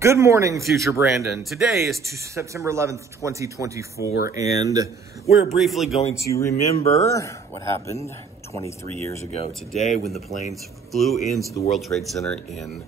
Good morning, future Brandon. Today is September 11th, 2024, and we're briefly going to remember what happened 23 years ago today when the planes flew into the World Trade Center in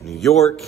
New York.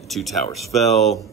The two towers fell,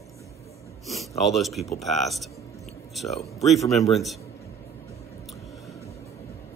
all those people passed. So, brief remembrance.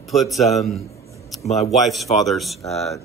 Put um, my wife's father's uh,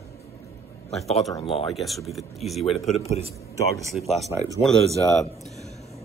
my father-in-law, I guess would be the easy way to put it, put his dog to sleep last night. It was one of those uh,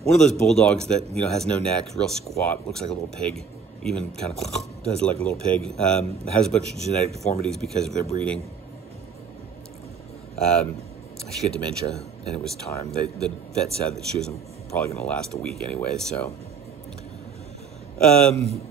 one of those bulldogs that you know has no neck, real squat, looks like a little pig, even kind of does like a little pig. Um, has a bunch of genetic deformities because of their breeding. Um, she had dementia, and it was time. The, the vet said that she was probably going to last a week anyway. So, um,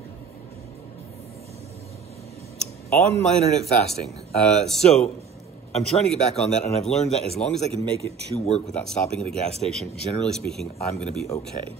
on my intermittent fasting, uh, so I'm trying to get back on that, and I've learned that as long as I can make it to work without stopping at a gas station, generally speaking, I'm going to be okay.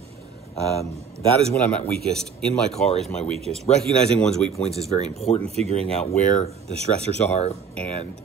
Um, that is when I'm at weakest. In my car is my weakest. Recognizing one's weak points is very important. Figuring out where the stressors are, and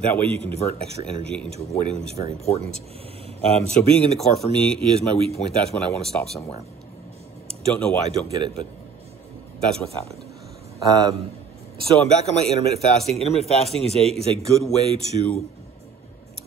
that way you can divert extra energy into avoiding them is very important. Um, so being in the car for me is my weak point. That's when I want to stop somewhere. Don't know why I don't get it, but that's what's happened. Um, so I'm back on my intermittent fasting. Intermittent fasting is a is a good way to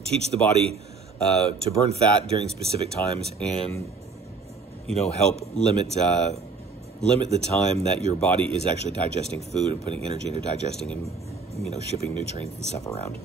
teach the body uh, to burn fat during specific times and you know help limit uh, limit the time that your body is actually digesting food and putting energy into digesting and you know shipping nutrients and stuff around.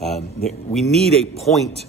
Um, we need a point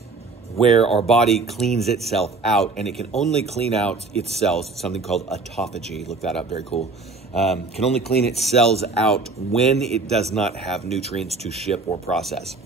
where our body cleans itself out, and it can only clean out its cells. It's something called autophagy. Look that up. Very cool um, can only clean its cells out when it does not have nutrients to ship or process.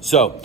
So,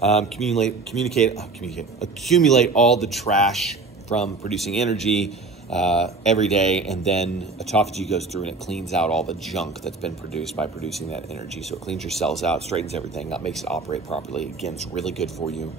um, communicate, communicate, uh, communicate, accumulate all the trash from producing energy uh, every day, and then autophagy goes through and it cleans out all the junk that's been produced by producing that energy. So it cleans your cells out, straightens everything, that makes it operate properly. Again, it's really good for you.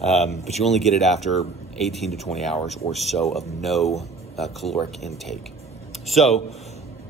Um, but you only get it after 18 to 20 hours or so of no uh, caloric intake. So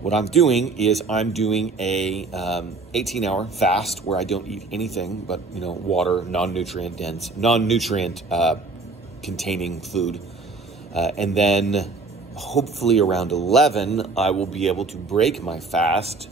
what I'm doing is I'm doing a um, 18 hour fast where I don't eat anything but you know water, non-nutrient dense, non-nutrient uh, containing food, uh, and then hopefully around 11 I will be able to break my fast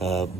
um,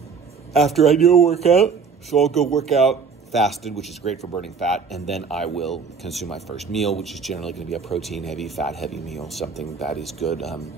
after I do a workout. So I'll go work out fasted, which is great for burning fat, and then I will consume my first meal, which is generally going to be a protein heavy, fat heavy meal, something that is good. Um,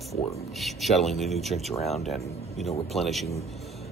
for shuttling the nutrients around and you know replenishing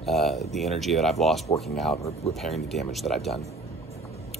uh, the energy that I've lost working out or repairing the damage that I've done.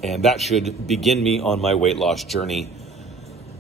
And that should begin me on my weight loss journey.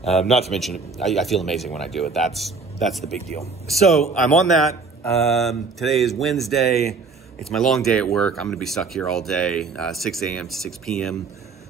Uh, not to mention, I, I, feel amazing when I do it. That's that's the big deal. So I'm on that. Um, today is Wednesday. It's my long day at work. I'm going to be stuck here all day, uh, 6 a.m. to 6 p.m.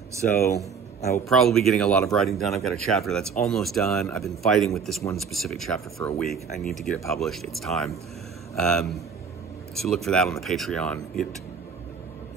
So I will probably be getting a lot of writing done. I've got a chapter that's almost done. I've been fighting with this one specific chapter for a week. I need to get it published. It's time. Um, so look for that on the Patreon. It,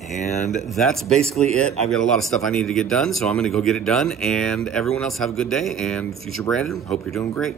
and that's basically it. I've got a lot of stuff I need to get done, so I'm going to go get it done. And everyone else have a good day. And future Brandon, hope you're doing great.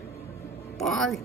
Bye.